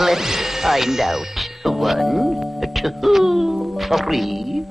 Let's find out. One, two, three,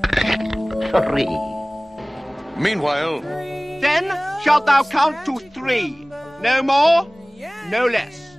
three. Meanwhile, Then shalt thou count to three. No more, no less.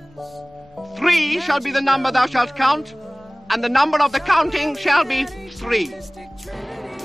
Three shall be the number thou shalt count, and the number of the counting shall be three.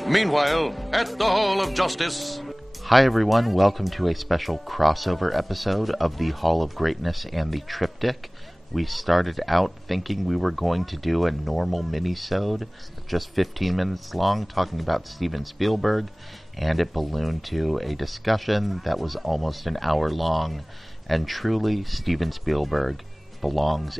meanwhile, at the Hall of Justice. Hi, everyone. Welcome to a special crossover episode of the Hall of Greatness and the Triptych. We started out thinking we were going to do a normal mini-sode, just 15 minutes long, talking about Steven Spielberg, and it ballooned to a discussion that was almost an hour long. And truly, Steven Spielberg belongs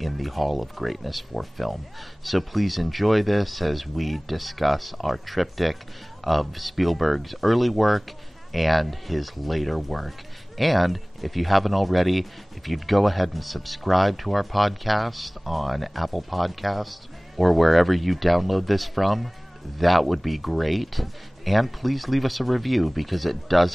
in the Hall of Greatness for film. So please enjoy this as we discuss our triptych of Spielberg's early work and his later work. And if you haven't already, if you'd go ahead and subscribe to our podcast on Apple Podcasts or wherever you download this from, that would be great. And please leave us a review because it does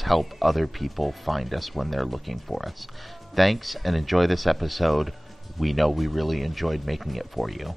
help other people find us when they're looking for us. Thanks and enjoy this episode. We know we really enjoyed making it for you.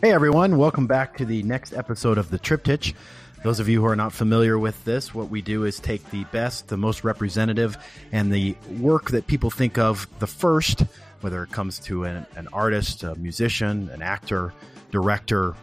Hey everyone, welcome back to the next episode of the Triptych. Those of you who are not familiar with this, what we do is take the best, the most representative, and the work that people think of the first, whether it comes to an, an artist, a musician, an actor, director,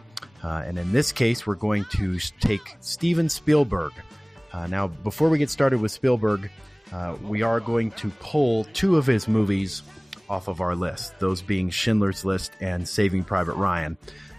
uh, and in this case, we're going to take Steven Spielberg. Uh, now, before we get started with Spielberg, uh, we are going to pull two of his movies off of our list, those being Schindler's List and Saving Private Ryan.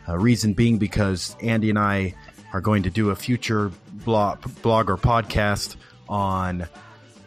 Uh, reason being because Andy and I are going to do a future blog, blog or podcast on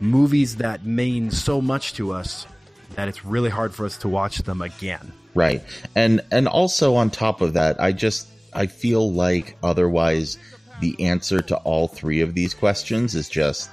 movies that mean so much to us that it's really hard for us to watch them again. Right. And and also on top of that, I just I feel like otherwise the answer to all three of these questions is just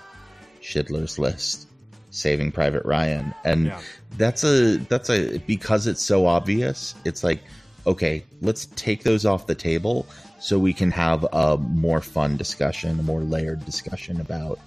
Schindler's List, Saving Private Ryan. And Yeah. that's a that's a because it's so obvious, it's like okay, let's take those off the table so we can have a more fun discussion, a more layered discussion about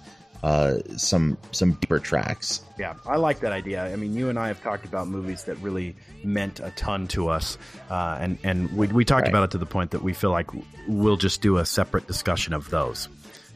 uh, some some deeper tracks. Yeah, I like that idea. I mean, you and I have talked about movies that really meant a ton to us, uh, and and we, we talked Right. about it to the point that we feel like we'll just do a separate discussion of those.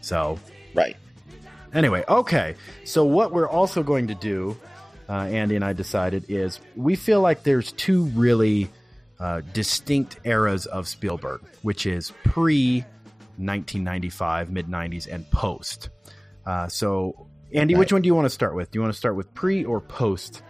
So Right. Anyway, okay. So what we're also going to do, uh, Andy and I decided, is we feel like there's two really uh, distinct eras of Spielberg, which is pre 1995, mid 90s, and post. Uh, so, Andy, which one do you want to start with? Do you want to start with pre or post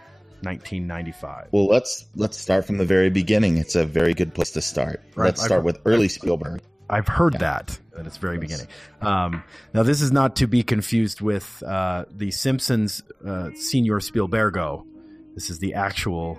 1995? Well, let's let's start from the very beginning. It's a very good place to start. Right, Let's I've- start with early Spielberg. I've heard that at its very beginning. Um, now, this is not to be confused with uh, the Simpsons uh, Senior Spielbergo. This is the actual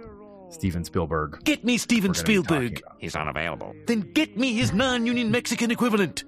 Steven Spielberg. Get me Steven We're gonna be talking Spielberg. He's unavailable. Then get me his non-union Mexican equivalent.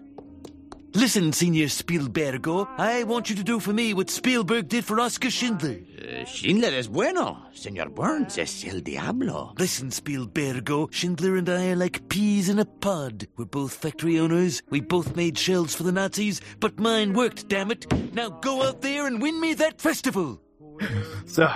Listen, Senor Spielbergo, I want you to do for me what Spielberg did for Oskar Schindler. Eh, Schindler es bueno. Señor Burns es el diablo. Listen, Spielbergo, Schindler and I are like peas in a pod. We're both factory owners. We both made shells for the Nazis, but mine worked, damn it. Now go out there and win me that festival. So,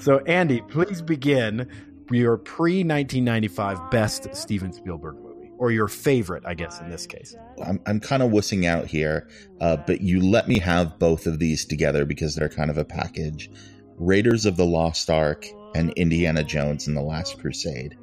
so Andy, please begin your pre 1995 best Steven Spielberg movie, or your favorite, I guess, in this case. I'm I'm kind of wussing out here, uh, but you let me have both of these together because they're kind of a package. Raiders of the Lost Ark and Indiana Jones and the Last Crusade.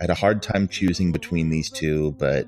I had a hard time choosing between these two, but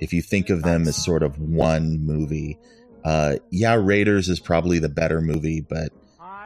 if you think of them as sort of one movie, uh, yeah, Raiders is probably the better movie, but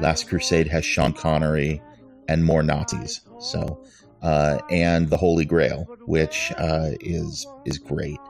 Last Crusade has Sean Connery and more Nazis. So, uh, and the Holy Grail, which uh, is is great.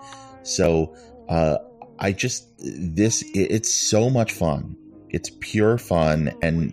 So, uh, I just this it- it's so much fun. It's pure fun, and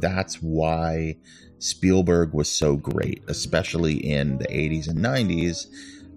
that's why Spielberg was so great, especially in the 80s and 90s,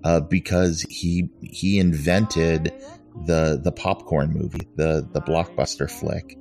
uh, because he he invented the the popcorn movie, the the blockbuster flick,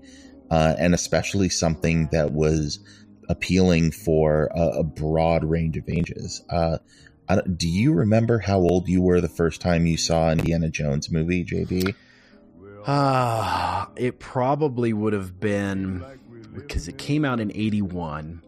uh, and especially something that was appealing for a, a broad range of ages. Uh, I don't- do you remember how old you were the first time you saw an Indiana Jones movie, JB? Ah, it probably would have been because it came out in 81.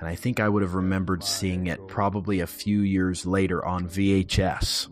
and I think I would have remembered seeing it probably a few years later on VHS.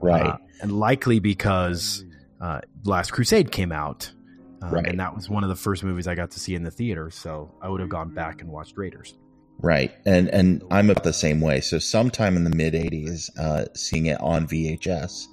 Right. Uh, and likely because uh, Last Crusade came out. Um, Right. And that was one of the first movies I got to see in the theater. So I would have gone back and watched Raiders. Right, and and I'm about the same way. So sometime in the mid '80s, uh, seeing it on VHS,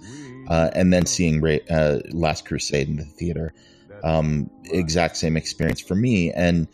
uh, and then seeing Ra- uh, Last Crusade in the theater, um, exact same experience for me. And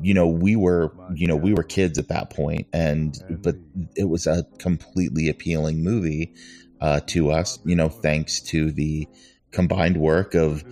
you know, we were you know we were kids at that point, and but it was a completely appealing movie uh, to us. You know, thanks to the combined work of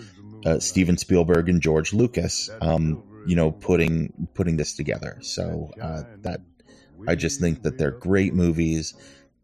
uh, Steven Spielberg and George Lucas. Um, you know, putting putting this together. So uh, that I just think that they're great movies.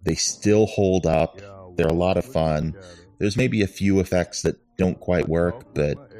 They still hold up. They're a lot of fun. There's maybe a few effects that don't quite work, but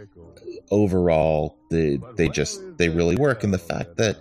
overall, they they just they really work. And the fact that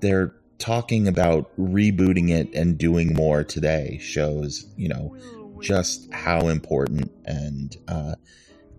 they're talking about rebooting it and doing more today shows, you know, just how important and uh,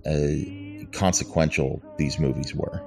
uh, consequential these movies were.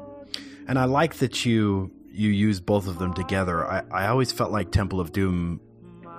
And I like that you you use both of them together. I, I always felt like Temple of Doom,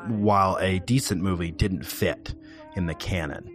while a decent movie, didn't fit in the canon.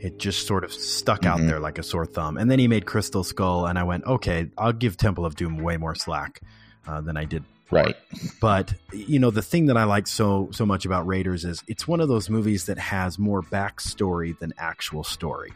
It just sort of stuck out Mhm. there like a sore thumb. And then he made Crystal Skull, and I went, okay, I'll give Temple of Doom way more slack uh, than I did Right. but you know the thing that I like so so much about Raiders is it's one of those movies that has more backstory than actual story.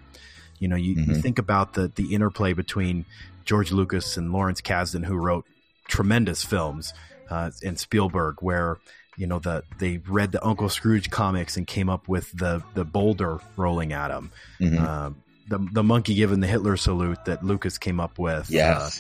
You know, you, you Mhm. think about the the interplay between George Lucas and Lawrence Kasdan, who wrote tremendous films, uh, and Spielberg, where you know the they read the Uncle Scrooge comics and came up with the the boulder rolling at him, Mhm. um, the the monkey giving the Hitler salute that Lucas came up with. Uh,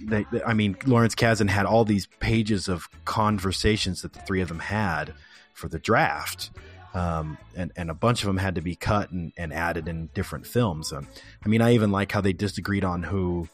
they, they- I mean, Lawrence Kasdan had all these pages of conversations that the three of them had for the draft. Um, and, and a bunch of them had to be cut and, and added in different films. Um, I mean, I even like how they disagreed on who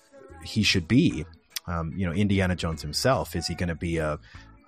he should be. Um, you know, Indiana Jones himself. Is he going to be a,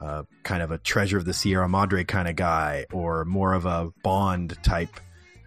a kind of a treasure of the Sierra Madre kind of guy or more of a Bond type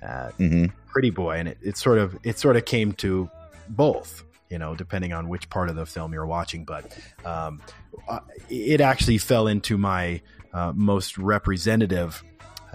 uh, hmm pretty boy and it, it sort of it sort of came to both you know depending on which part of the film you're watching but um, uh, it actually fell into my uh, most representative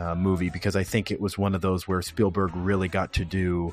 uh, movie because i think it was one of those where spielberg really got to do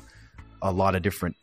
a lot of different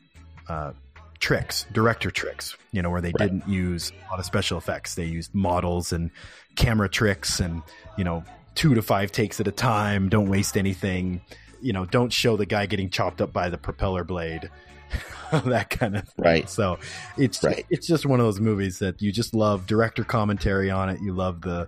uh, tricks director tricks you know where they Right. didn't use a lot of special effects they used models and camera tricks and you know two to five takes at a time don't waste anything you know, don't show the guy getting chopped up by the propeller blade, that kind of thing. Right. So it's Right. it's just one of those movies that you just love director commentary on it. You love the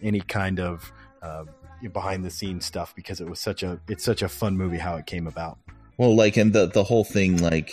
any kind of uh, behind the scenes stuff because it was such a it's such a fun movie how it came about. Well, like, and the the whole thing, like,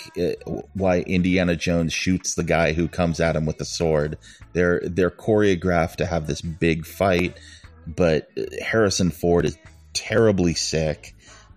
why Indiana Jones shoots the guy who comes at him with the sword. They're they're choreographed to have this big fight, but Harrison Ford is terribly sick,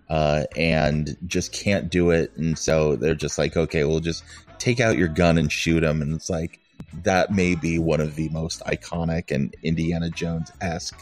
uh, and just can't do it. And so they're just like, okay, we'll just take out your gun and shoot him. And it's like that may be one of the most iconic and Indiana Jones esque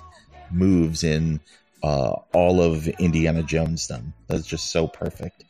moves in uh, all of Indiana Jonesdom. That's just so perfect.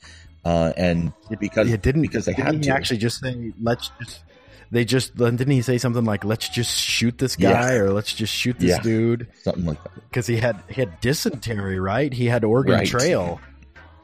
Uh, and because It didn't because they didn't had he to actually just say let's just they just didn't he say something like let's just shoot this guy Yeah. or let's just shoot this Yeah. dude something like that. because he had he had dysentery right he had Oregon Right. Trail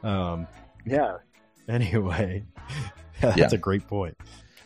um yeah anyway that's Yeah. a great point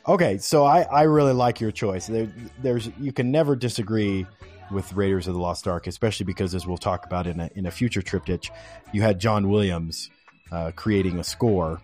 okay so I I really like your choice there, there's you can never disagree with Raiders of the Lost Ark especially because as we'll talk about in a in a future triptych you had John Williams uh, creating a score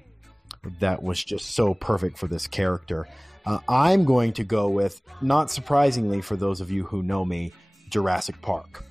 that was just so perfect for this character. Uh, I'm going to go with, not surprisingly for those of you who know me, Jurassic Park.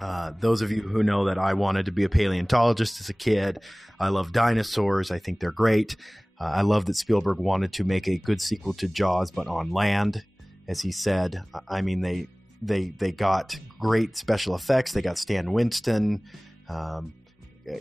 Uh, those of you who know that I wanted to be a paleontologist as a kid, I love dinosaurs. I think they're great. Uh, I love that Spielberg wanted to make a good sequel to Jaws, but on land, as he said. I mean, they they they got great special effects. They got Stan Winston. Um,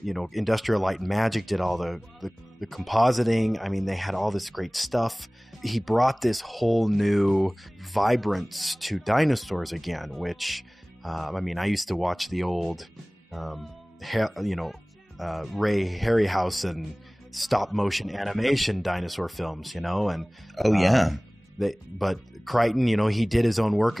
you know, Industrial Light and Magic did all the, the the compositing. I mean, they had all this great stuff. He brought this whole new vibrance to dinosaurs again, which um, I mean, I used to watch the old, um, ha- you know, uh, Ray Harryhausen stop motion animation dinosaur films, you know, and Oh yeah, um, they, but Crichton, you know, he did his own work,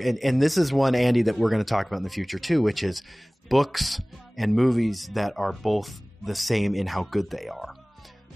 and and this is one Andy that we're going to talk about in the future too, which is books and movies that are both the same in how good they are.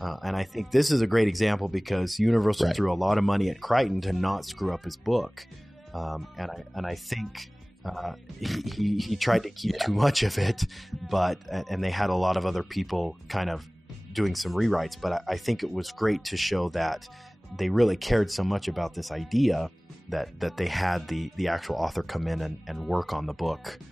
Uh, and I think this is a great example because Universal Right. threw a lot of money at Crichton to not screw up his book, um, and I and I think uh, he, he he tried to keep too much of it, but and they had a lot of other people kind of doing some rewrites. But I, I think it was great to show that they really cared so much about this idea that that they had the the actual author come in and, and work on the book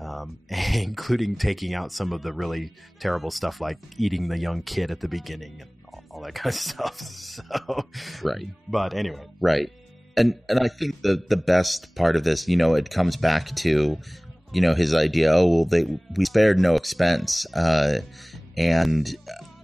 um, including taking out some of the really terrible stuff like eating the young kid at the beginning and all, all that kind of stuff so Right. but anyway Right. And and I think the the best part of this, you know, it comes back to, you know, his idea. Oh well, they we spared no expense, uh, and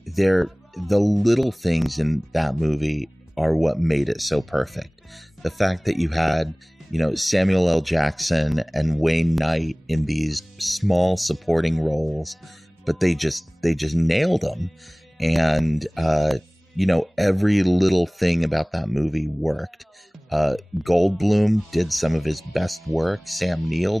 they're the little things in that movie are what made it so perfect. The fact that you had, you know, Samuel L. Jackson and Wayne Knight in these small supporting roles, but they just they just nailed them, and uh, you know, every little thing about that movie worked. Uh, Goldblum did some of his best work. Sam Neill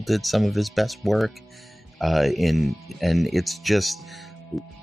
did some of his best work. Uh, in and it's just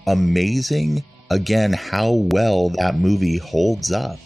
amazing again how well that movie holds up.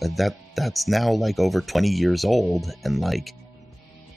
That that's now like over 20 years old and like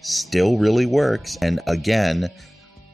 still really works. And again,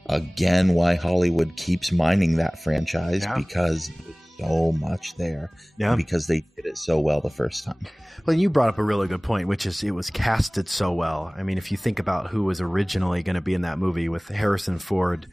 again, why Hollywood keeps mining that franchise Yeah. because so much there yeah because they did it so well the first time. well you brought up a really good point which is it was casted so well i mean if you think about who was originally going to be in that movie with harrison ford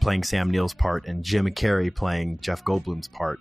playing sam neill's part and jim carrey playing jeff goldblum's part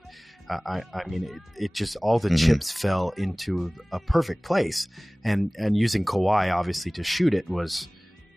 I, I mean, it, it just all the Mhm. chips fell into a perfect place, and and using Kauai obviously to shoot it was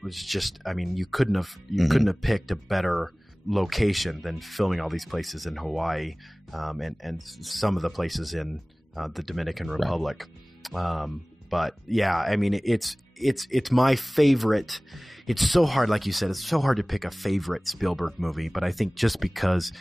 was just. I mean, you couldn't have you Mhm. couldn't have picked a better location than filming all these places in Hawaii, um, and and some of the places in uh, the Dominican Republic. Um, but yeah, I mean, it's it's it's my favorite. It's so hard, like you said, it's so hard to pick a favorite Spielberg movie. But I think just because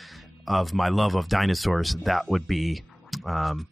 of my love of dinosaurs, that would be um,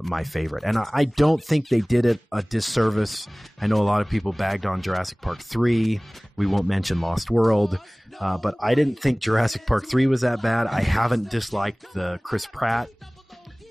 my favorite. And I, I don't think they did it a disservice. I know a lot of people bagged on Jurassic Park 3. We won't mention Lost World. Uh, but I didn't think Jurassic Park 3 was that bad. I haven't disliked the Chris Pratt,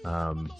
um,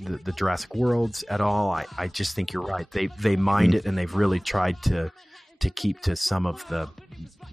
the, the Jurassic Worlds at all. I, I just think you're right. They they mined it and they've really tried to to keep to some of the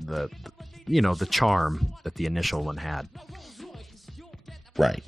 the you know the charm that the initial one had. Right.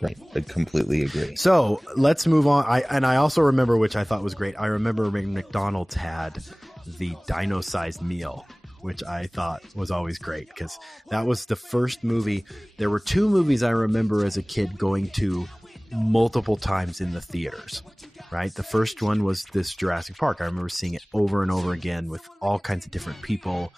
Right. I completely agree. So let's move on. I and I also remember, which I thought was great. I remember McDonald's had the dino-sized meal, which I thought was always great because that was the first movie. There were two movies I remember as a kid going to multiple times in the theaters. Right, the first one was this Jurassic Park. I remember seeing it over and over again with all kinds of different people.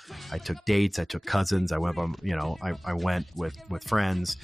I took dates, I took cousins, I went, you know, I, I went with with friends.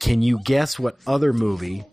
Can you guess what other movie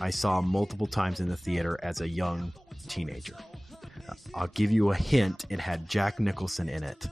I saw multiple times in the theater as a young teenager? I'll give you a hint. It had Jack Nicholson in it.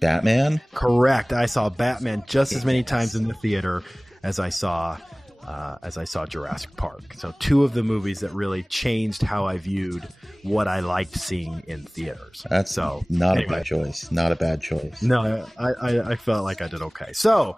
Batman? Correct. I saw Batman just as many times in the theater as I saw uh, as I saw Jurassic Park. So two of the movies that really changed how I viewed what I liked seeing in theaters. That's so not anyway. a bad choice. Not a bad choice. No, I, I, I felt like I did okay. So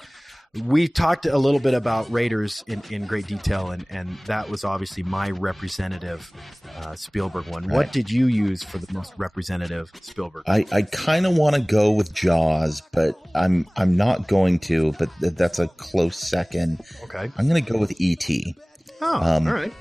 we talked a little bit about Raiders in, in great detail, and, and that was obviously my representative uh, Spielberg one. What did you use for the most representative Spielberg? I, I kind of want to go with Jaws, but I'm I'm not going to. But th- that's a close second. okay. I'm going to go with E.T. Oh, Um, all right.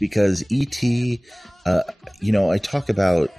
because E.T. Uh, you know, I talk about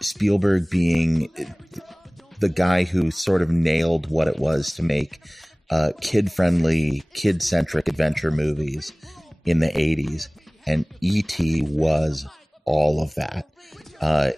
Spielberg being the guy who sort of nailed what it was to make uh, kid-friendly, kid-centric adventure movies in the '80s, and E.T. was all of that. Uh,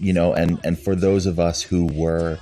You know, and and for those of us who were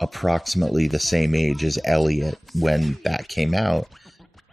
approximately the same age as Elliot when that came out,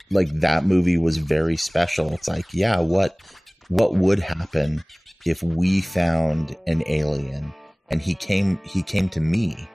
like that movie was very special. It's like, yeah, what what would happen if we found an alien and he came he came to me.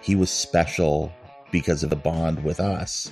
He was special because of the bond with us.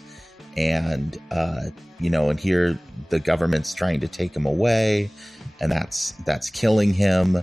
And uh, you know, and here the government's trying to take him away and that's that's killing him.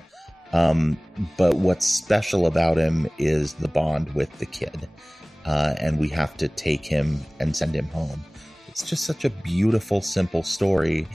Um, but what's special about him is the bond with the kid, uh, and we have to take him and send him home. It's just such a beautiful, simple story,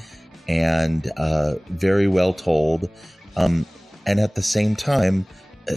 and uh, very well told. Um, and at the same time, uh,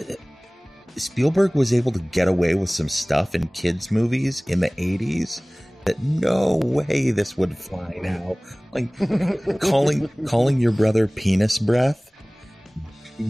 Spielberg was able to get away with some stuff in kids' movies in the 80s that no way this would fly now. Like calling calling your brother penis breath,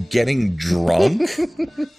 getting drunk.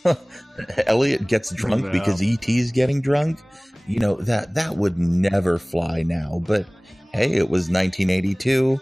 Elliot gets drunk No. because ET's getting drunk. You know, that that would never fly now, but hey, it was 1982.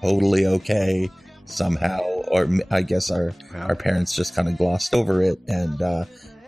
Totally okay somehow or I guess our Yeah. our parents just kind of glossed over it and uh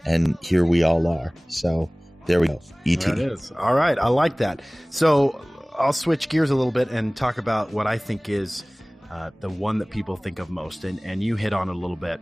and here we all are. So there we go. ET. It is. All right, I like that. So I'll switch gears a little bit and talk about what I think is uh, the one that people think of most, and and you hit on it a little bit.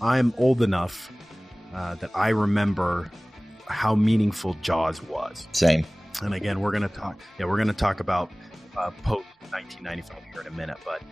I'm old enough uh, that I remember how meaningful Jaws was, Same. and again, we're gonna talk. Yeah, we're gonna talk about uh, post 1995 here in a minute, but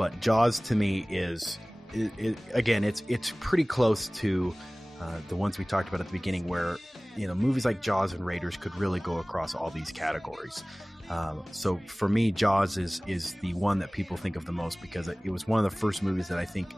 but Jaws to me is, it, it, again, it's it's pretty close to uh, the ones we talked about at the beginning, where you know movies like Jaws and Raiders could really go across all these categories. Um, so for me, Jaws is is the one that people think of the most because it was one of the first movies that I think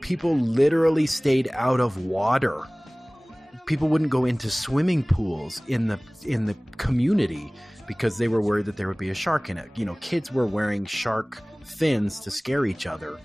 people literally stayed out of water. People wouldn't go into swimming pools in the in the community because they were worried that there would be a shark in it. You know, kids were wearing shark fins to scare each other,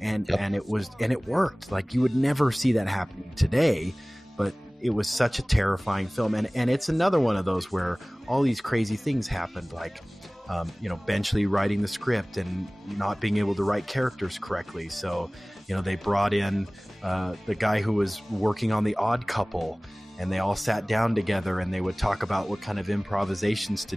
and Yep. and it was and it worked. Like you would never see that happening today, but it was such a terrifying film, and and it's another one of those where all these crazy things happened, like. Um, you know, Benchley writing the script and not being able to write characters correctly. So, you know, they brought in uh, the guy who was working on the Odd Couple, and they all sat down together and they would talk about what kind of improvisations to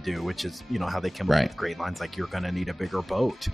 do, which is you know how they come up with great lines like "You're going to need a bigger boat."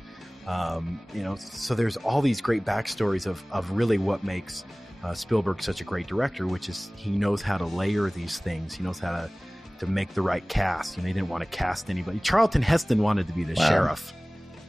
Um, you know, so there's all these great backstories of of really what makes uh, Spielberg such a great director, which is he knows how to layer these things. He knows how to to make the right cast. You know, he didn't want to cast anybody. Charlton Heston wanted to be the Wow. sheriff.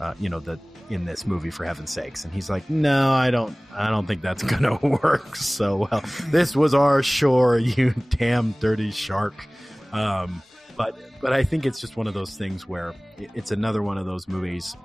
Uh, you know, the in this movie for heaven's sakes, and he's like, no, I don't, I don't think that's gonna work so well. This was our shore, you damn dirty shark. Um, but but I think it's just one of those things where it's another one of those movies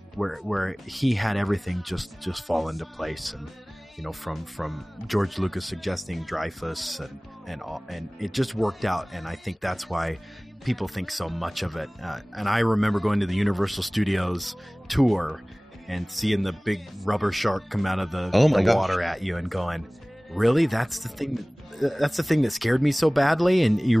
where where he had everything just just fall into place and you know from from George Lucas suggesting Dreyfuss and and all, and it just worked out and I think that's why people think so much of it. Uh, and I remember going to the Universal Studios tour and seeing the big rubber shark come out of the, Oh the water at you and going really? That's the thing that, that's the thing that scared me so badly? And you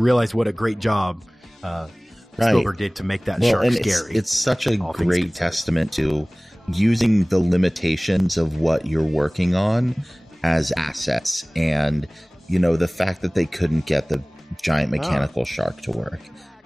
realize what a great job uh, Right. Spielberg did to make that shark and scary It's, it's such a all great testament to using the limitations of what you're working on as assets and you know the fact that they couldn't get the giant Ah. mechanical shark to work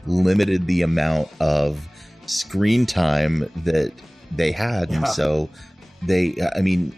limited the amount of screen time that they had and so they i mean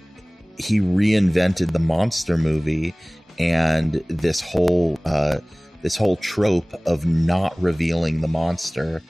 he reinvented the monster movie and this whole uh this whole trope of not revealing the monster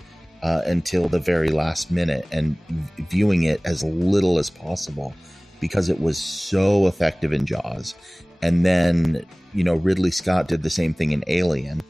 uh, until the very last minute and viewing it as little as possible because it was so effective in Jaws. And then, you know, Ridley Scott did the same thing in Alien,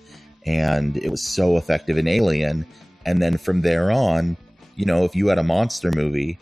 and it was so effective in Alien. And then from there on, you know, if you had a monster movie,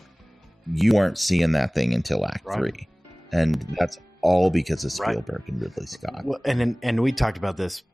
you weren't seeing that thing until Act Right. Three. And that's all because of Right. Spielberg and Ridley Scott. Well, and and- and we talked about this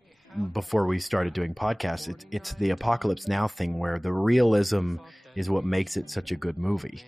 before we started doing podcasts. It's it's the apocalypse now thing where the realism is what makes it such a good movie.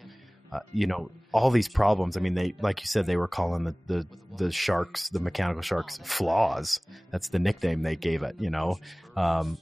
Uh, you know, all these problems. I mean, they like you said, they were calling the the the sharks, the mechanical sharks, flaws. That's the nickname they gave it. You know, um,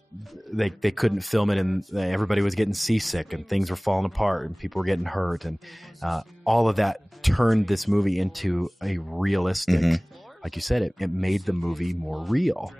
they they couldn't film it, and everybody was getting seasick, and things were falling apart, and people were getting hurt, and uh, all of that turned this movie into a realistic Mhm. like you said, it, it made the movie more real.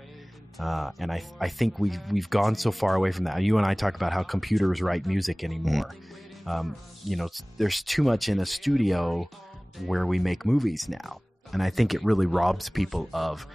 Uh, and I, I think we've, we've gone so far away from that. You and I talk about how computers write music anymore. Um, you know, there's too much in a studio where we make movies now. And I think it really robs people of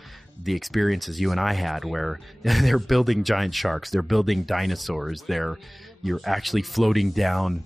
the experiences you and I had where they're building giant sharks, they're building dinosaurs, they're, you're actually floating down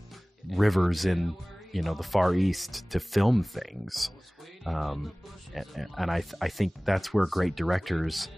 rivers in you know the Far East to film things, um, and, and I I think that's where great directors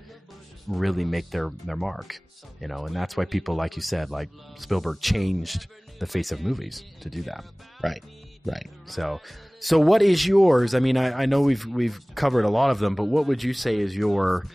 really make their their mark, you know, and that's why people like you said, like Spielberg changed the face of movies to do that. Right, right. So, so what is yours? I mean, I, I know we've we've covered a lot of them, but what would you say is your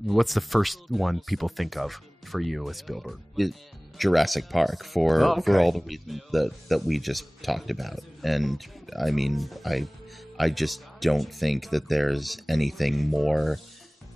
what's the first one people think of for you with Spielberg? It, Jurassic Park for Oh, okay. for all the reasons that that we just talked about. And I mean, I I just don't think that there's anything more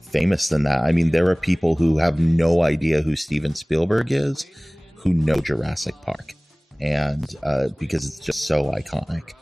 famous than that. I mean, there are people who have no idea who Steven Spielberg is who know Jurassic Park. And uh, because it's just so iconic.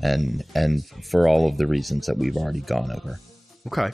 And and for all of the reasons that we've already gone over. Okay.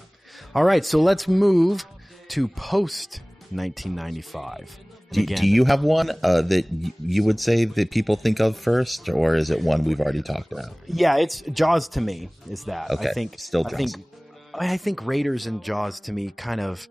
All right, so let's move to post 1995. Do, do you have one uh, that you would say that people think of first, or is it one we've already talked about? Yeah, it's Jaws to me is that. Okay, I think still I Jaws. think I think Raiders and Jaws to me kind of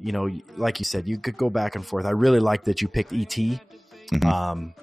you know, like you said, you could go back and forth. I really like that you picked ET. Mhm. Um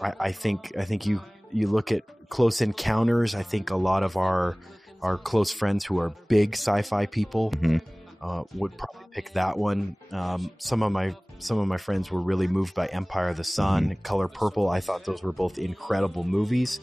I, I think I think you you look at Close Encounters, I think a lot of our our close friends who are big sci-fi people Mhm. uh, would probably pick that one. Um, some of my some of my friends were really moved by Empire of the Sun, Color Purple. I thought those were both incredible movies,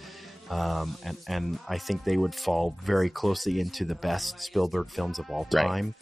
um, and and I think they would fall very closely into the best Spielberg films of all time.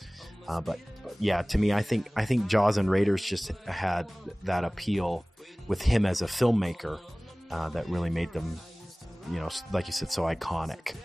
Uh, but, but yeah, to me, I think I think Jaws and Raiders just had that appeal with him as a filmmaker uh, that really made them, you know, like you said, so iconic.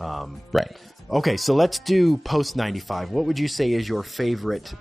Um, Right. Okay, so let's do post 95. What would you say is your favorite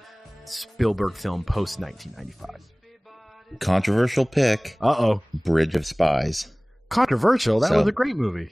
Spielberg film post 1995? Controversial pick Uh oh. Bridge of Spies. Controversial. That So- was a great movie.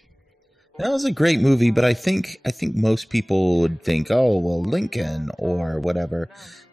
That was a great movie, but I think I think most people would think, oh well, Lincoln or whatever.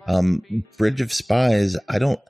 Um, Bridge of Spies. I don't.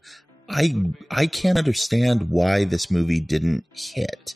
I I can't understand why this movie didn't hit.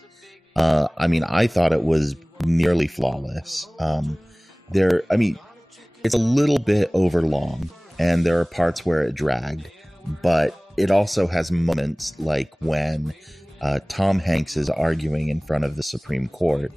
Uh, I mean, I thought it was nearly flawless. Um, there, I mean, it's a little bit overlong, and there are parts where it dragged, but it also has moments like when uh, Tom Hanks is arguing in front of the Supreme Court,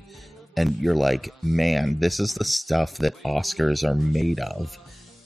and you're like, man, this is the stuff that Oscars are made of.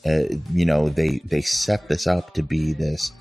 Uh, you know, they they set this up to be this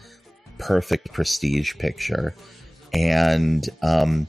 perfect prestige picture, and um,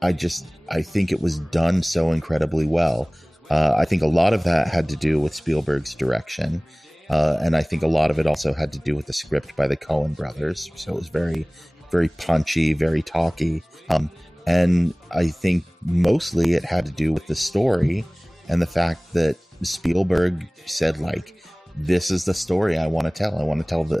I just I think it was done so incredibly well. Uh, I think a lot of that had to do with Spielberg's direction, uh, and I think a lot of it also had to do with the script by the Coen brothers. So it was very, very punchy, very talky, um, and I think mostly it had to do with the story and the fact that Spielberg said like, "This is the story I want to tell. I want to tell the,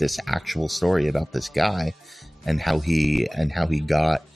this actual story about this guy and how he and how he got."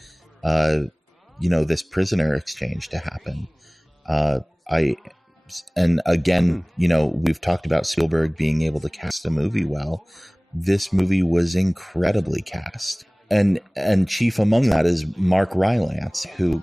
Uh, you know this prisoner exchange to happen. Uh, I and again, you know, we've talked about Spielberg being able to cast a movie well. This movie was incredibly cast, and and chief among that is Mark Rylance, who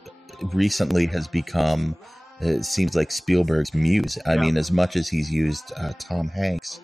recently has become. It seems like Spielberg's muse. I Yeah. mean, as much as he's used uh, Tom Hanks,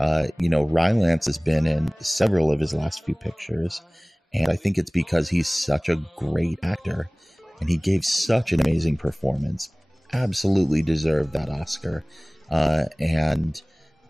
uh, you know, Rylance has been in several of his last few pictures, and I think it's because he's such a great actor and he gave such an amazing performance. Absolutely deserved that Oscar, uh, and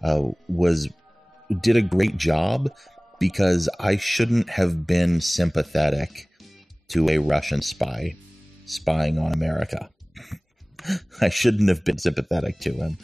uh, was did a great job because I shouldn't have been sympathetic to a Russian spy spying on America. I shouldn't have been sympathetic to him,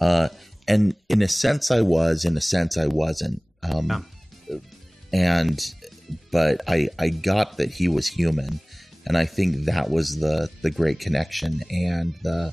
uh, and in a sense, I was. In a sense, I wasn't. Um, And but I I got that he was human and I think that was the the great connection and the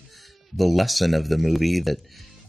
the lesson of the movie that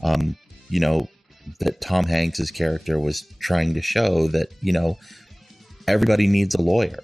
um you know that Tom Hanks's character was trying to show that you know everybody needs a lawyer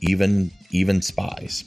even even spies.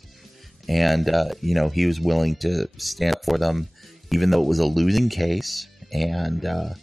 And uh, you know he was willing to stand up for them even though it was a losing case. And uh,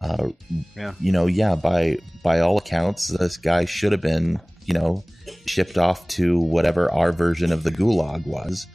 uh, Yeah. you know yeah by by all accounts this guy should have been you know shipped off to whatever our version of the gulag was.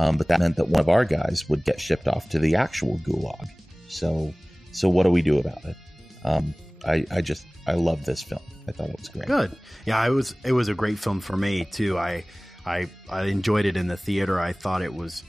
Um, but that meant that one of our guys would get shipped off to the actual gulag. So so what do we do about it um, I, I just i love this film i thought it was great Good. Yeah, it was it was a great film for me too. I I I enjoyed it in the theater. I thought it was,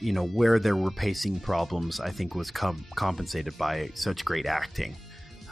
you know, where there were pacing problems. I think was com- compensated by such great acting.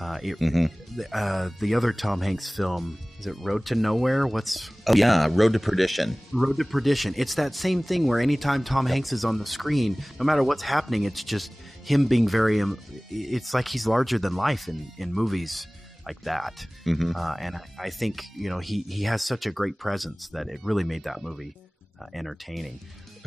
Uh, it, Mhm. the, uh, the other Tom Hanks film is it Road to Nowhere? What's Oh yeah, Road to Perdition. Road to Perdition. It's that same thing where anytime Tom Hanks is on the screen, no matter what's happening, it's just him being very. um, It's like he's larger than life in in movies like that. Mhm. Uh, and I, I think you know he he has such a great presence that it really made that movie uh, entertaining.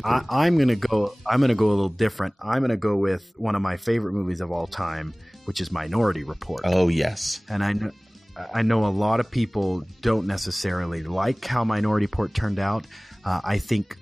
I, I'm gonna go. I'm gonna go a little different. I'm gonna go with one of my favorite movies of all time, which is Minority Report Oh yes. and I know I know a lot of people don't necessarily like how Minority Report turned out. Uh, I think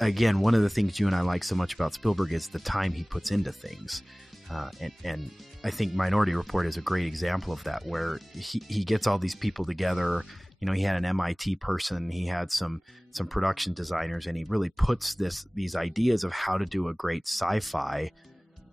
again, one of the things you and I like so much about Spielberg is the time he puts into things, uh, and and I think Minority Report is a great example of that, where he he gets all these people together. You know, he had an MIT person, he had some some production designers, and he really puts this these ideas of how to do a great sci-fi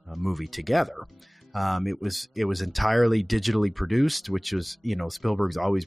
uh, movie together. Um, it was it was entirely digitally produced, which was you know Spielberg's always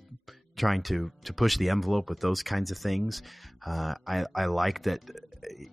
trying to to push the envelope with those kinds of things. Uh, I I like that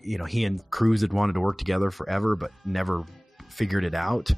you know he and Cruise had wanted to work together forever, but never figured it out.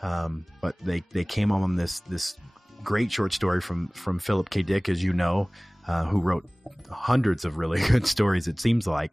Um, but they they came on this this great short story from from Philip K. Dick, as you know, uh, who wrote hundreds of really good stories. It seems like,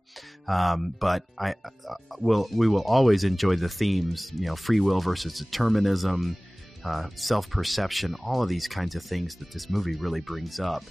um, but I uh, will we will always enjoy the themes. You know, free will versus determinism, uh, self perception, all of these kinds of things that this movie really brings up.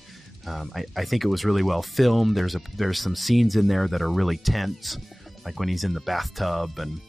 Um, I, I think it was really well filmed. There's a there's some scenes in there that are really tense, like when he's in the bathtub and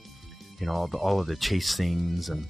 you know all, the, all of the chase scenes and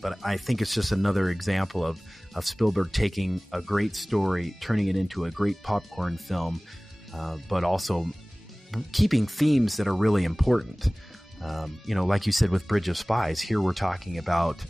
but I think it's just another example of of Spielberg taking a great story, turning it into a great popcorn film, uh, but also keeping themes that are really important. Um, you know, like you said with Bridge of Spies, here we're talking about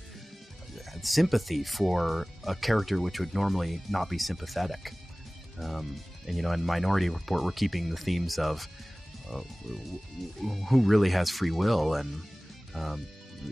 sympathy for a character which would normally not be sympathetic. Um, and you know, in Minority Report, we're keeping the themes of uh, who really has free will and um,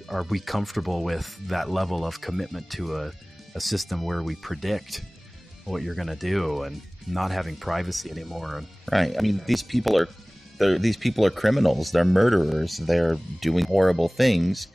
are we comfortable with that level of commitment to a, a system where we predict what you're going to do and not having privacy anymore Right. I mean, these people they're, these people are criminals. They're murderers. They're doing horrible things.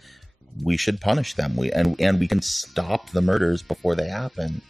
We should punish them. We and and we can stop the murders before they happen.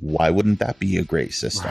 Why wouldn't that be a great system?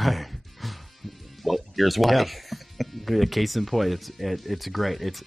Well, here's why. Yeah. case in point it's it, it's great it's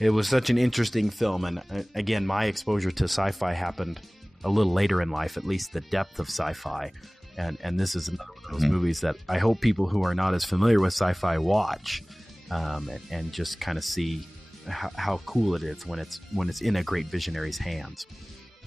it was such an interesting film and uh, again my exposure to sci-fi happened a little later in life at least the depth of sci-fi and and this is another one of those Mhm. movies that i hope people who are not as familiar with sci-fi watch um, and, and just kind of see how, how cool it is when it's when it's in a great visionary's hands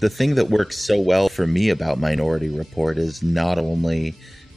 the thing that works so well for me about Minority Report is not only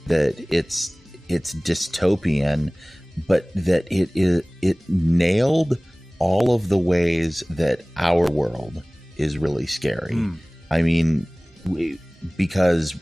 that it's it's dystopian, but that it it, it nailed all of the ways that our world is really scary. Mm. I mean, we, because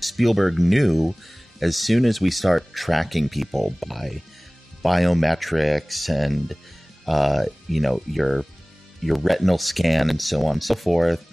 Spielberg knew as soon as we start tracking people by biometrics and uh, you know your your retinal scan and so on and so forth,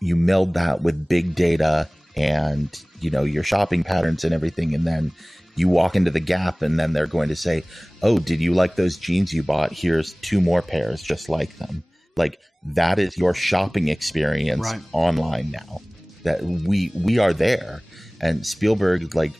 you meld that with big data and you know your shopping patterns and everything, and then you walk into the Gap, and then they're going to say, "Oh, did you like those jeans you bought? Here's two more pairs just like them." Like that is your shopping experience Right. online now. That we we are there, and Spielberg like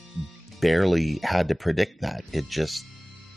barely had to predict that. It just,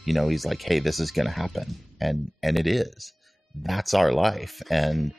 you know, he's like, "Hey, this is going to happen," and and it is. That's our life, and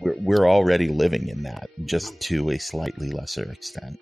we're we're already living in that, just to a slightly lesser extent.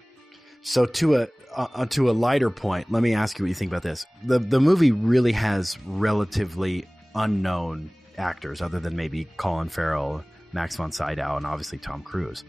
So to a uh, to a lighter point, let me ask you what you think about this. the The movie really has relatively unknown actors, other than maybe Colin Farrell, Max von Sydow, and obviously Tom Cruise.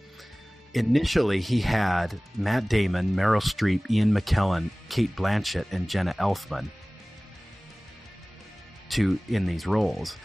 Initially, he had Matt Damon, Meryl Streep, Ian McKellen, Cate Blanchett, and Jenna Elfman to in these roles.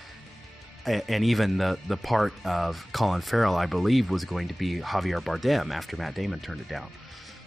And even the the part of Colin Farrell, I believe, was going to be Javier Bardem after Matt Damon turned it down.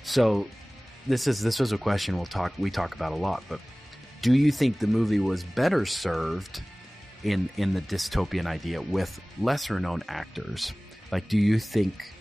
So this is this was a question we'll talk we talk about a lot, but do you think the movie was better served in in the dystopian idea with lesser known actors? Like do you think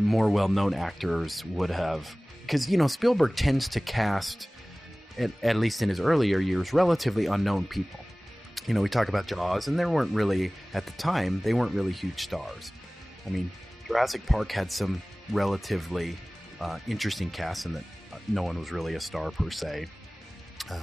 more well known actors would have cuz you know Spielberg tends to cast at, at least in his earlier years, relatively unknown people. You know, we talk about Jaws, and there weren't really at the time they weren't really huge stars. I mean, Jurassic Park had some relatively uh, interesting casts, and that uh, no one was really a star per se. Um,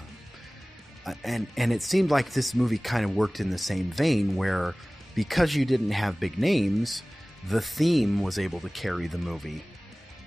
uh, and and it seemed like this movie kind of worked in the same vein, where because you didn't have big names, the theme was able to carry the movie,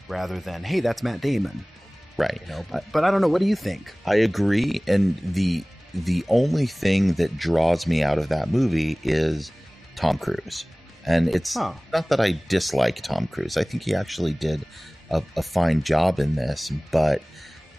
rather than hey, that's Matt Damon. Right. You know, but, but I don't know. What do you think? I agree, and the the only thing that draws me out of that movie is Tom Cruise. And it's huh. not that I dislike Tom Cruise. I think he actually did a, a fine job in this, but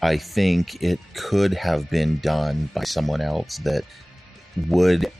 I think it could have been done by someone else that would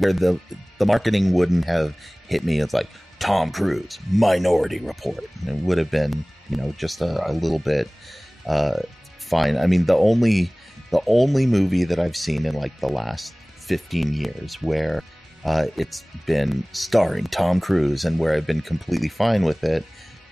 where the the marketing wouldn't have hit me as like Tom Cruise Minority Report. It would have been you know just a, a little bit uh, fine. I mean the only the only movie that I've seen in like the last fifteen years where uh, it's been starring Tom Cruise and where I've been completely fine with it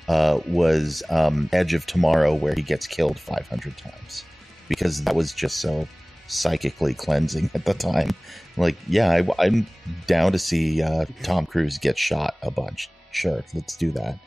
uh, was um, Edge of Tomorrow, where he gets killed 500 times because that was just so psychically cleansing at the time. Like, yeah, I, am down to see uh, Tom Cruise get shot a bunch. Sure, let's do that.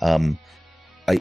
Um, I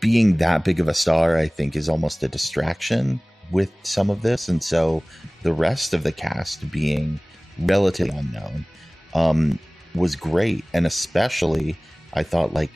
being that big of a star, I think, is almost a distraction with some of this, and so the rest of the cast being relatively unknown um, was great, and especially I thought like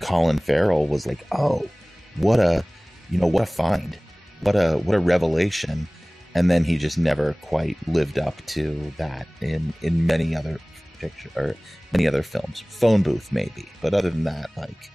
Colin Farrell was like, oh, what a, you know, what a find, what a what a revelation, and then he just never quite lived up to that in in many other picture or many other films. Phone Booth maybe, but other than that, like,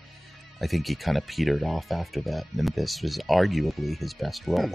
I think he kind of petered off after that, and this was arguably his best role.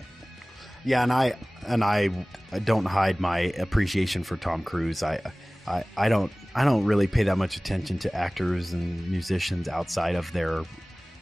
Yeah, and I and I, I don't hide my appreciation for Tom Cruise. I, I I don't I don't really pay that much attention to actors and musicians outside of their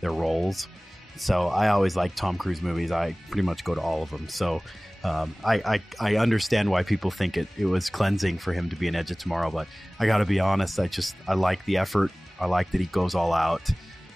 their roles. So I always like Tom Cruise movies. I pretty much go to all of them. So um, I, I, I understand why people think it, it was cleansing for him to be an Edge of Tomorrow, but I got to be honest. I just I like the effort. I like that he goes all out.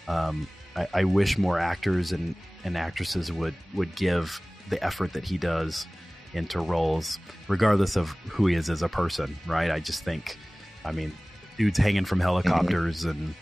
Um, I, I wish more actors and, and actresses would would give the effort that he does into roles, regardless of who he is as a person. Right? I just think I mean, dudes hanging from helicopters mm-hmm.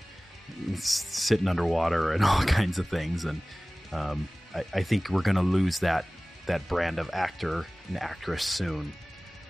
and sitting underwater and all kinds of things. And um, I, I, think we're going to lose that that brand of actor and actress soon.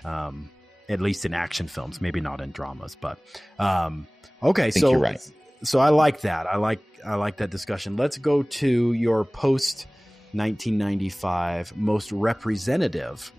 Um, at least in action films, maybe not in dramas, but um, okay. so you're right. So I like that. I like I like that discussion. Let's go to your post 1995 most representative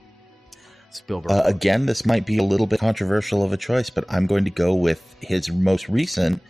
Spielberg. Uh, again, this might be a little bit controversial of a choice, but I'm going to go with his most recent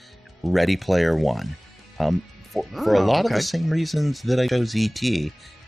Ready Player One. Um, for, oh, for a oh, lot okay. of the same reasons that I chose ET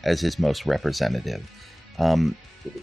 as his most representative. Um,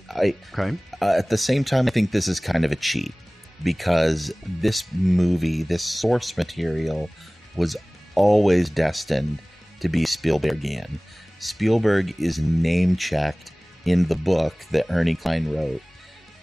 I okay. Uh, at the same time, I think this is kind of a cheat because this movie, this source material, was always destined to be Spielbergian. Spielberg is name checked in the book that Ernie Cline wrote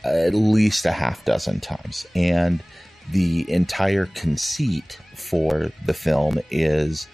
at least a half dozen times. And the entire conceit for the film is,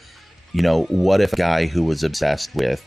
you know, what if a guy who was obsessed with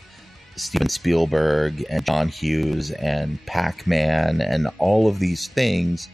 Steven Spielberg and John Hughes and Pac Man and all of these things,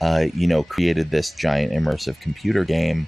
uh, you know, created this giant immersive computer game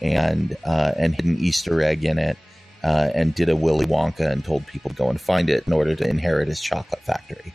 and uh, and hid an Easter egg in it uh, and did a Willy Wonka and told people to go and find it in order to inherit his chocolate factory.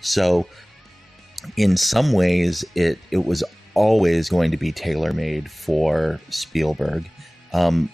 So, in some ways, it it was always going to be tailor made for Spielberg, um,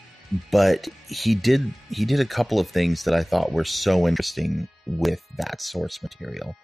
but he did he did a couple of things that I thought were so interesting with that source material.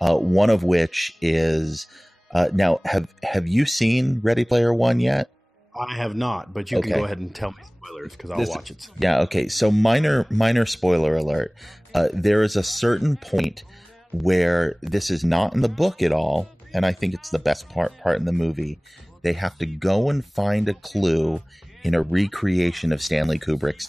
Uh, one of which is uh, now have have you seen Ready Player One yet? I have not, but you okay. can go ahead and tell me spoilers because I'll this, watch it. Yeah. Okay. So minor minor spoiler alert. Uh, there is a certain point where this is not in the book at all, and I think it's the best part part in the movie. They have to go and find a clue in a recreation of Stanley Kubrick's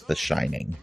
The Shining,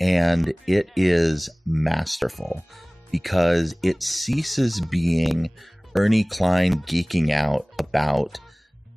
and it is masterful because it ceases being Ernie Cline geeking out about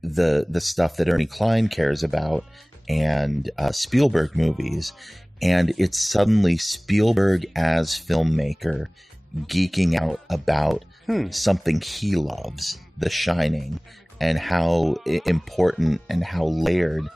the the stuff that Ernie Cline cares about and uh, Spielberg movies, and it's suddenly Spielberg as filmmaker geeking out about something he loves, The Shining, and how important and how layered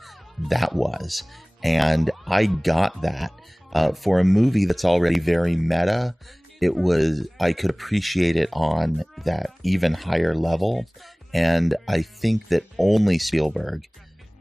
that was. And I got that uh, for a movie that's already very meta. It was I could appreciate it on that even higher level, and I think that only Spielberg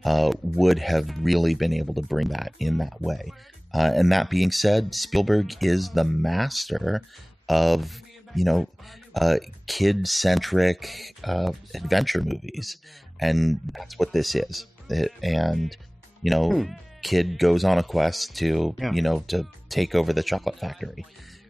uh, would have really been able to bring that in that way. Uh, and that being said, Spielberg is the master of you know uh, kid centric uh, adventure movies, and that's what this is. It- and you know, kid goes on a quest to Yeah. you know to take over the chocolate factory,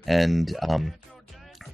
and um,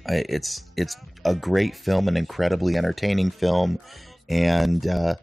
I, it's it's a great film, an incredibly entertaining film, and uh,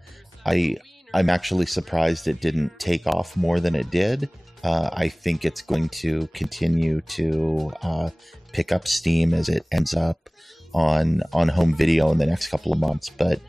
I I'm actually surprised it didn't take off more than it did. Uh, I think it's going to continue to uh, pick up steam as it ends up on on home video in the next couple of months. But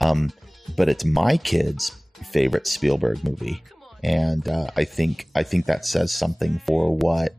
um, but it's my kid's favorite Spielberg movie, and uh, I think I think that says something for what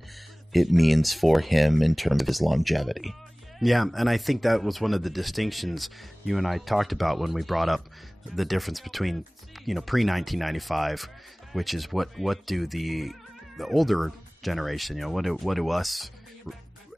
it means for him in terms of his longevity. Yeah, and I think that was one of the distinctions you and I talked about when we brought up the difference between, you know, pre 1995, which is what what do the the older generation, you know, what do what do us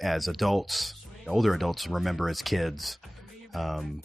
as adults, older adults remember as kids, um,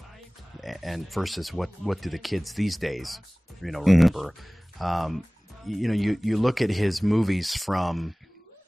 and versus what what do the kids these days, you know, remember. Um, you know, you you look at his movies from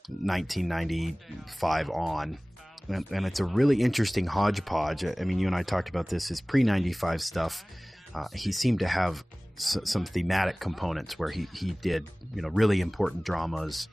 1995 on and, and it's a really interesting hodgepodge. I mean, you and I talked about this. His pre ninety five stuff, uh, he seemed to have s- some thematic components where he he did you know really important dramas,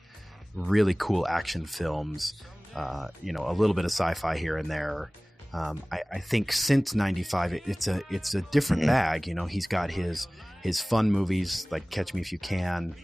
really cool action films, uh, you know a little bit of sci fi here and there. Um, I, I think since '95, it, it's a it's a different bag. You know, he's got his his fun movies like Catch Me If You Can.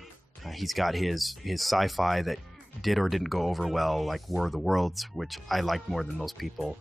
Uh, he's got his his sci-fi that did or didn't go over well, like War of the Worlds, which I liked more than most people.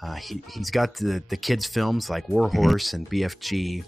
Uh, he he's got the the kids films like War Horse and BFG,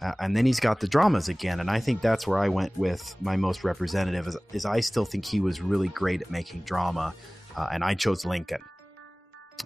uh, and then he's got the dramas again. And I think that's where I went with my most representative. Is, is I still think he was really great at making drama, uh, and I chose Lincoln.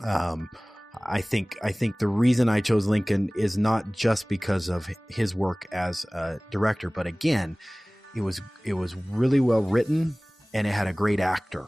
Um, I think I think the reason I chose Lincoln is not just because of his work as a director, but again, it was it was really well written and it had a great actor.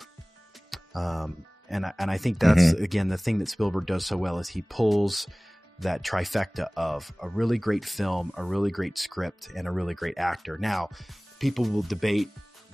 Um, and I, and I think that's again the thing that Spielberg does so well is he pulls that trifecta of a really great film, a really great script, and a really great actor. Now, people will debate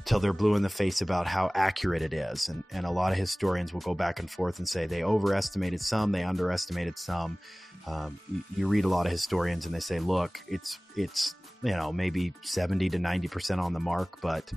till they're blue in the face about how accurate it is, and and a lot of historians will go back and forth and say they overestimated some, they underestimated some. Um, you, you read a lot of historians and they say, look, it's it's you know maybe seventy to ninety percent on the mark, but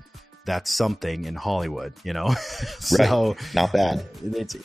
that's something in Hollywood, you know. so Not bad. it's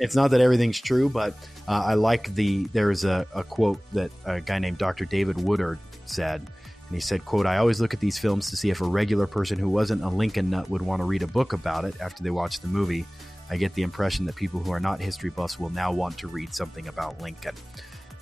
it's not that everything's true, but uh, I like the there's a, a quote that a guy named Dr. David Woodard said, and he said, "quote I always look at these films to see if a regular person who wasn't a Lincoln nut would want to read a book about it after they watch the movie. I get the impression that people who are not history buffs will now want to read something about Lincoln,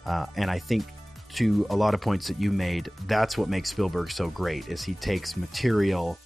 uh, and I think." To a lot of points that you made, that's what makes Spielberg so great. Is he takes material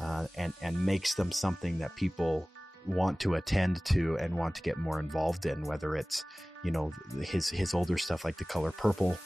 uh, and and makes them something that people want to attend to and want to get more involved in. Whether it's you know his his older stuff like The Color Purple,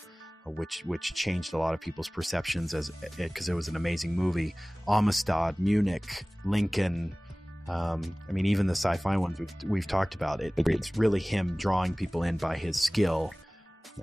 uh, which which changed a lot of people's perceptions as because it was an amazing movie. Amistad, Munich, Lincoln. Um, I mean, even the sci-fi ones we've, we've talked about. It, Agreed. it's really him drawing people in by his skill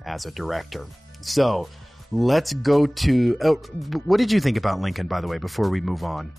as a director. So let's go to. Oh, what did you think about Lincoln, by the way? Before we move on.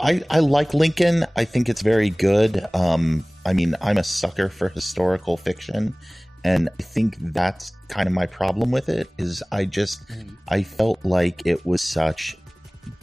I, I like Lincoln. I think it's very good. Um, I mean, I'm a sucker for historical fiction, and I think that's kind of my problem with it. Is I just I felt like it was such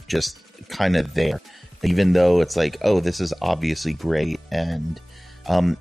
just kind of there, even though it's like, oh, this is obviously great, and um,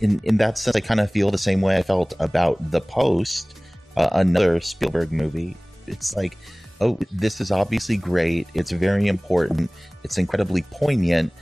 in in that sense, I kind of feel the same way I felt about The Post, uh, another Spielberg movie. It's like, oh, this is obviously great. It's very important. It's incredibly poignant.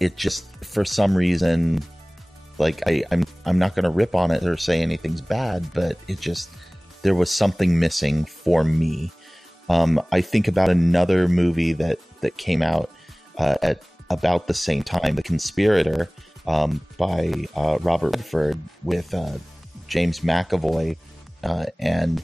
It just, for some reason, like I, I'm, I'm not going to rip on it or say anything's bad, but it just there was something missing for me. Um, I think about another movie that that came out uh, at about the same time, The Conspirator, um, by uh, Robert Redford with uh, James McAvoy, uh, and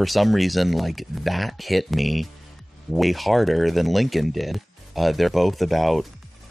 for some reason, like that hit me way harder than Lincoln did. Uh, they're both about,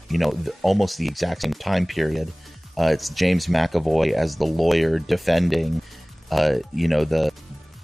you know, the, almost the exact same time period. Uh, it's James McAvoy as the lawyer defending, uh, you know, the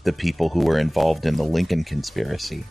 the people who were involved in the Lincoln conspiracy,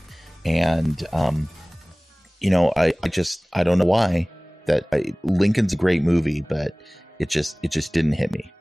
and um, you know, I, I just I don't know why that I, Lincoln's a great movie, but it just it just didn't hit me.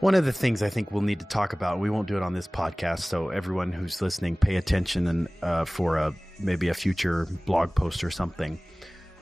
One of the things I think we'll need to talk about, we won't do it on this podcast, so everyone who's listening, pay attention and uh, for a maybe a future blog post or something.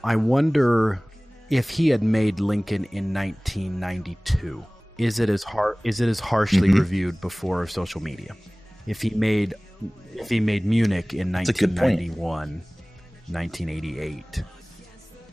I wonder if he had made Lincoln in 1992. Is it as har- Is it as harshly Mhm. reviewed before social media? If he made if he made Munich in That's a good point. 1991, 1988,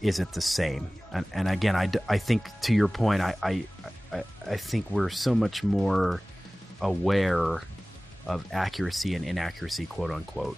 is it the same? And, and again, I think to your point, I, I, I, I think we're so much more aware of accuracy and inaccuracy, quote unquote,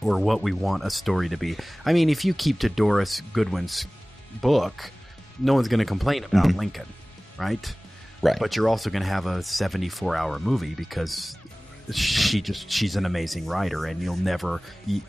or what we want a story to be. I mean, if you keep to Doris Goodwin's book, no one's going to complain about Mhm. Lincoln, right? Right. But you're also going to have a 74 hour movie because she just she's an amazing writer and you'll never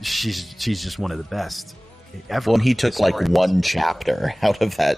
she's she's just one of the best ever. Well, and he took like one chapter out of that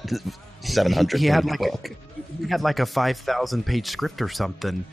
seven hundred he had like book. A, he had like a five thousand page script or something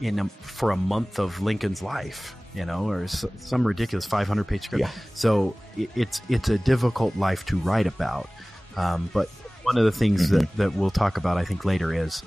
in a, for a month of Lincoln's life, you know, or s- some ridiculous five hundred page script. Yeah. So it, it's it's a difficult life to write about. Um, but one of the things that, that we'll talk about, I think, later is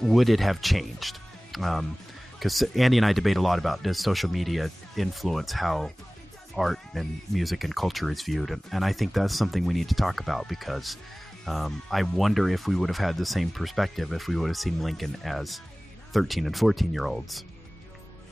would it have changed? Because Andy and I debate a lot about does social media influence how art and music and culture is viewed, and, and I think that's something we need to talk about because um, I wonder if we would have had the same perspective if we would have seen Lincoln as thirteen and fourteen year olds,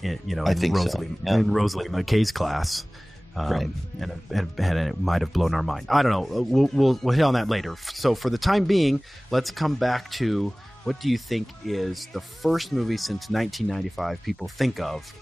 in, you know, I in think so, Rosalie yeah. in Rosalie McKay's class. Um, Right. and, and, and it might have blown our mind. I don't know. We'll, we'll, we'll hit on that later. So, for the time being, let's come back to what do you think is the first movie since 1995 people think of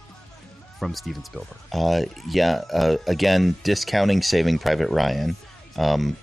from Steven Spielberg? Uh, yeah. Uh, again, discounting Saving Private Ryan. Um,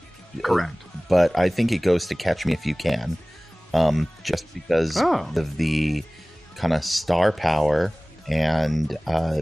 Correct. but I think it goes to Catch Me If You Can, um, just because Oh. of the kind of star power and uh,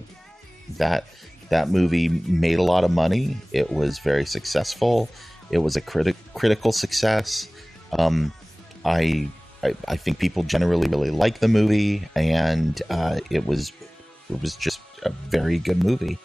that that movie made a lot of money. It was very successful. It was a criti- critical success. Um, I, I I think people generally really like the movie, and uh, it was it was just a very good movie.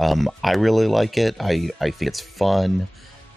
Um, I really like it. I, I think it's fun.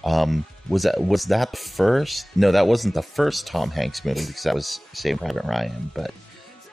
Um, was that was that the first? No, that wasn't the first Tom Hanks movie because that was Saving Private Ryan. But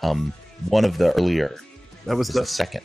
um, one of the earlier That was was the the second.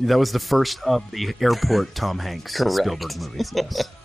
that was the first of the airport Tom Hanks Correct. Spielberg movies. Yes.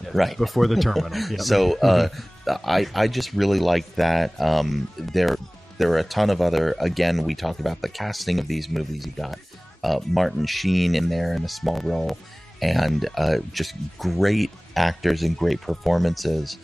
Yeah, Right. before the terminal. Yep. So uh, I I just really like that. Um, there there are a ton of other. Again, we talk about the casting of these movies. You got uh, Martin Sheen in there in a small role, and uh, just great actors and great performances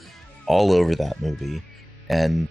all over that movie. And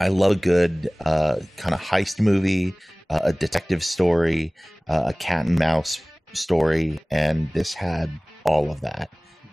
I love a good uh, kind of heist movie, uh, a detective story, uh, a cat and mouse story, and this had all of that.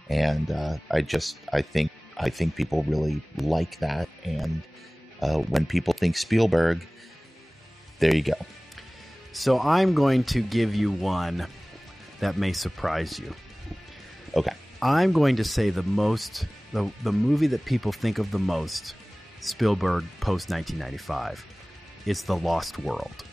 And uh, I just I think I think people really like that. And uh, when people think Spielberg, there you go. so I'm going to give you one that may surprise you. Okay. I'm going to say the most the the movie that people think of the most Spielberg post 1995 is The Lost World.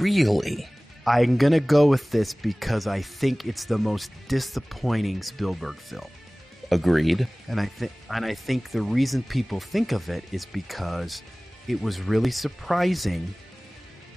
Really? I'm going to go with this because I think it's the most disappointing Spielberg film. Agreed. And I think and I think the reason people think of it is because it was really surprising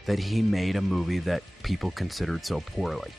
that he made a movie that people considered so poorly.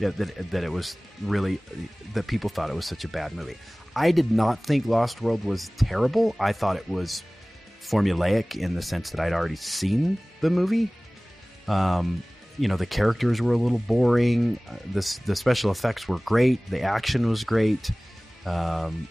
Yeah, that that it was really that people thought it was such a bad movie. I did not think Lost World was terrible. I thought it was formulaic in the sense that I'd already seen the movie. Um, you know, the characters were a little boring. Uh, the special effects were great. The action was great. Um,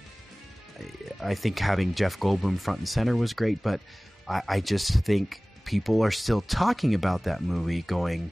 I, think having Jeff Goldblum front and center was great, but I, I just think people are still talking about that movie, going, "H-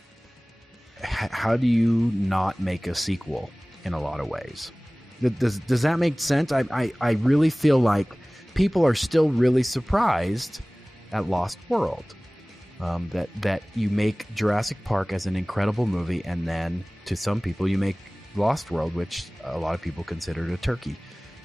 "How do you not make a sequel?" In a lot of ways, does does that make sense? I I, I really feel like people are still really surprised at Lost World. Um, that that you make Jurassic Park as an incredible movie, and then to some people you make Lost World, which a lot of people considered a turkey.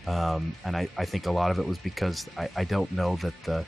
Um, and I, I think a lot of it was because I, I don't know that the,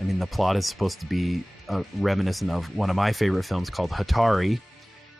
I mean, the plot is supposed to be uh, reminiscent of one of my favorite films called Hatari,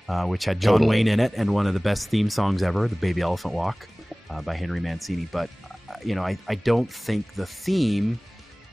uh, which had John Totally. Wayne in it and one of the best theme songs ever, "The Baby Elephant Walk" uh, by Henry Mancini. But uh, you know, I, I don't think the theme,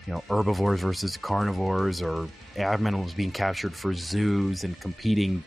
you know, herbivores versus carnivores or animals being captured for zoos and competing,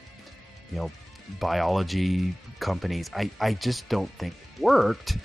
you know, biology companies. I, I just don't think it worked,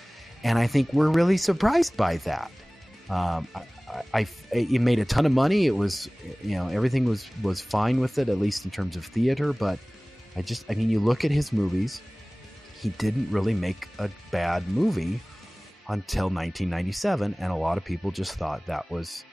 and I think we're really surprised by that. Um, I, I, I, it made a ton of money. It was, you know, everything was was fine with it, at least in terms of theater. But I just, I mean, you look at his movies, he didn't really make a bad movie until 1997, and a lot of people just thought that was,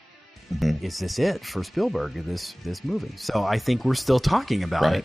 Mhm. is this it for Spielberg? This this movie? So I think we're still talking about Right.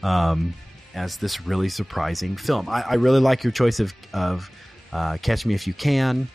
it um, as this really surprising film. I, I really like your choice of of uh, Catch Me If You Can.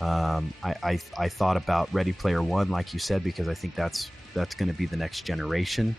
Um, I, I I thought about Ready Player One, like you said, because I think that's that's going to be the next generation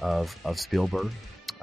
of of Spielberg.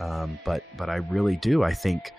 Um, but but I really do. I think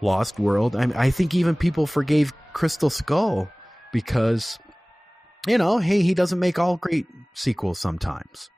Lost World. I, I think even people forgave Crystal Skull because you know, hey, he doesn't make all great sequels sometimes.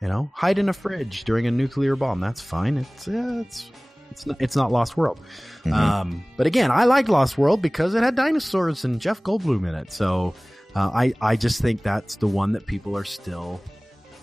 You know, hide in a fridge during a nuclear bomb. That's fine. It's uh, it's it's not, it's not Lost World. Mhm. Um, but again, I liked Lost World because it had dinosaurs and Jeff Goldblum in it. So uh, I I just think that's the one that people are still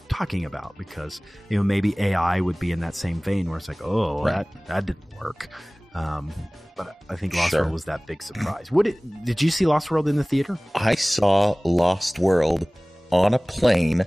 talking about because you know maybe AI would be in that same vein where it's like, oh, Right. that that didn't work. Um, but I think Lost Sure. World was that big surprise. What did, did you see Lost World in the theater? I saw Lost World on a plane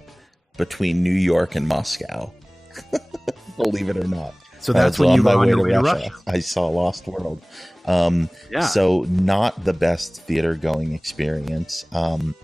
between New York and Moscow. Believe it or not. So that's when you were on your way to Russia. Russia. I saw Lost World. Um, Yeah. So not the best theater going experience. Um,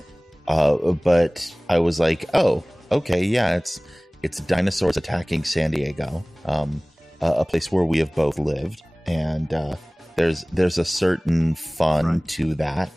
uh, but I was like, oh, okay, yeah, it's it's dinosaurs attacking San Diego, um, a, a place where we have both lived, and uh, there's there's a certain fun Right. to that.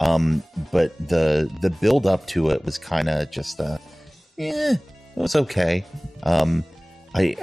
Um, but the the build up to it was kind of just a, eh, it was okay. Um, I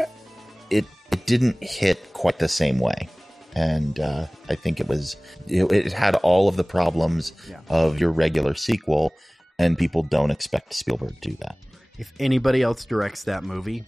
it it didn't hit quite the same way, and uh, I think it was it, it had all of the problems Yeah. of your regular sequel, and people don't expect Spielberg to do that. If anybody else directs that movie,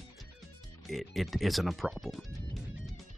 it, it isn't a problem.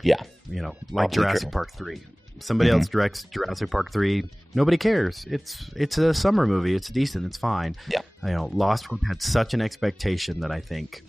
Yeah, You know, like Probably Jurassic true. Park three. Somebody Mhm. else directs Jurassic Park three. Nobody cares. It's it's a summer movie. It's decent. It's fine. Yeah. You know, Lost World had such an expectation that I think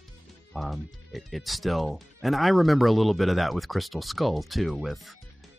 um, it, it's still. And I remember a little bit of that with Crystal Skull too. With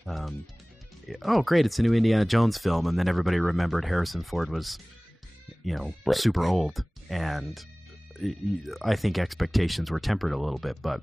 um, oh great, it's a new Indiana Jones film, and then everybody remembered Harrison Ford was, you know, Right. super old, and I think expectations were tempered a little bit, but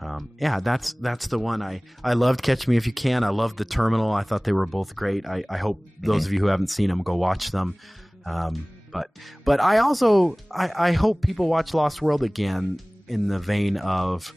um, yeah, that's that's the one I I loved. Catch Me If You Can. I loved the Terminal. I thought they were both great. I, I hope those of you who haven't seen them go watch them. Um, but but I also I, I hope people watch Lost World again in the vein of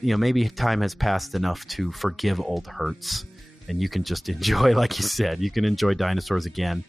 you know maybe time has passed enough to forgive old hurts and you can just enjoy like you said you can enjoy dinosaurs again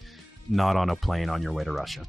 not on a plane on your way to russia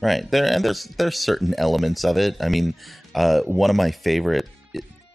right. There and there's there's certain elements of it. I mean, uh, one of my favorite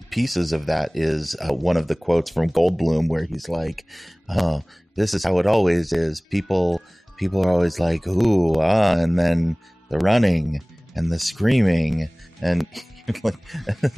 pieces of that is uh, one of the quotes from Goldblum where he's like, "Oh, this is how it always is. People people are always like, ooh, ah, and then the running and the screaming and." like,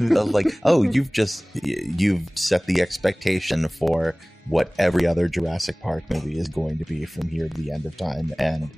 like oh you've just you've set the expectation for what every other Jurassic Park movie is going to be from here to the end of time and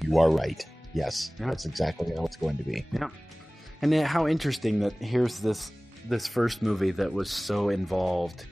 you are right yes Yeah. that's exactly how it's going to be Yeah, and then how interesting that here's this this first movie that was so involved,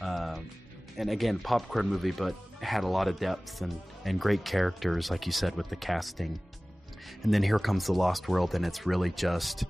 um, and again popcorn movie, but had a lot of depth and and great characters, like you said with the casting. And then here comes the Lost World, and it's really just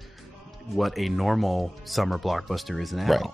what a normal summer blockbuster is now, Right.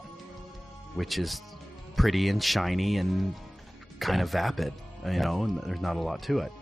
which is pretty and shiny and kind of vapid, you know, and there's not a lot to it.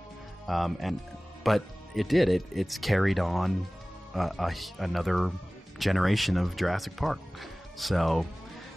Um, and but it did it. It's carried on uh, a, another generation of Jurassic Park. So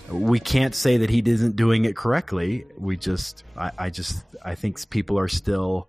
we can't say that he isn't doing it correctly. We just, I, I just, I think people are still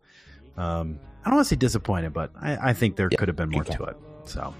Um, I don't want to say disappointed, but I, I think there Yeah, could have been more to it. So,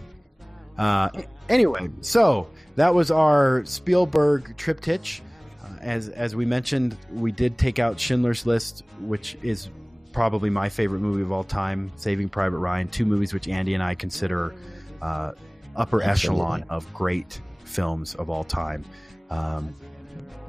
uh, anyway, so that was our Spielberg triptych. Uh, as as we mentioned, we did take out Schindler's List, which is probably my favorite movie of all time. Saving Private Ryan, two movies which Andy and I consider uh, upper Absolutely. echelon of great films of all time. Um,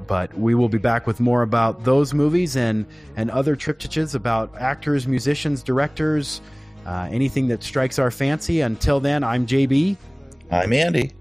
but we will be back with more about those movies and and other triptychs about actors, musicians, directors, uh, anything that strikes our fancy. Until then, I'm JB. I'm Andy.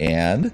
And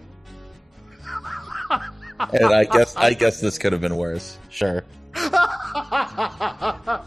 and I guess I guess this could have been worse. Sure. Uh,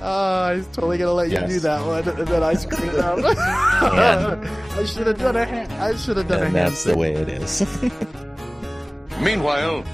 I was totally gonna let Yes. you do that one, and then I screwed it up. I should have done a hand. I should have done a hand. that's the way it is. Meanwhile,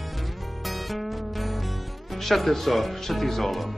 Shut this off. Shut these all off.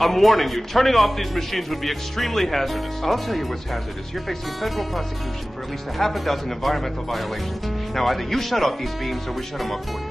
I'm warning you, turning off these machines would be extremely hazardous. I'll tell you what's hazardous. You're facing federal prosecution for at least a half a dozen environmental violations. Now, either you shut off these beams or we shut them off for you.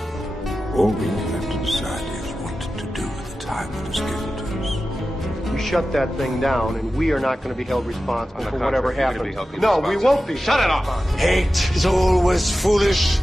All we have to decide is what to do with the time that is given to us. We shut that thing down, and we are not going to be held responsible for contrary, whatever you're gonna be happens. No, we won't be. Shut it off. Hate is always foolish.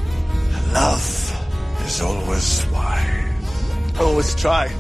Love is always wise. Always try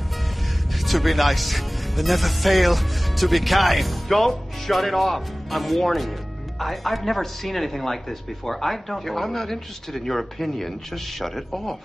to be nice, but never fail to be kind. Don't shut it off. I'm warning you. I, have never seen anything like this before. I don't know. I'm not interested in your opinion. Just shut it off.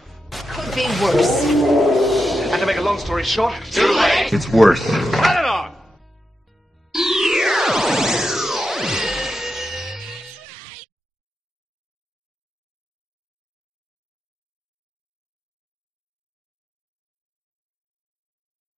Could be worse. And to make a long story short, too late. It's worse. Cut it off.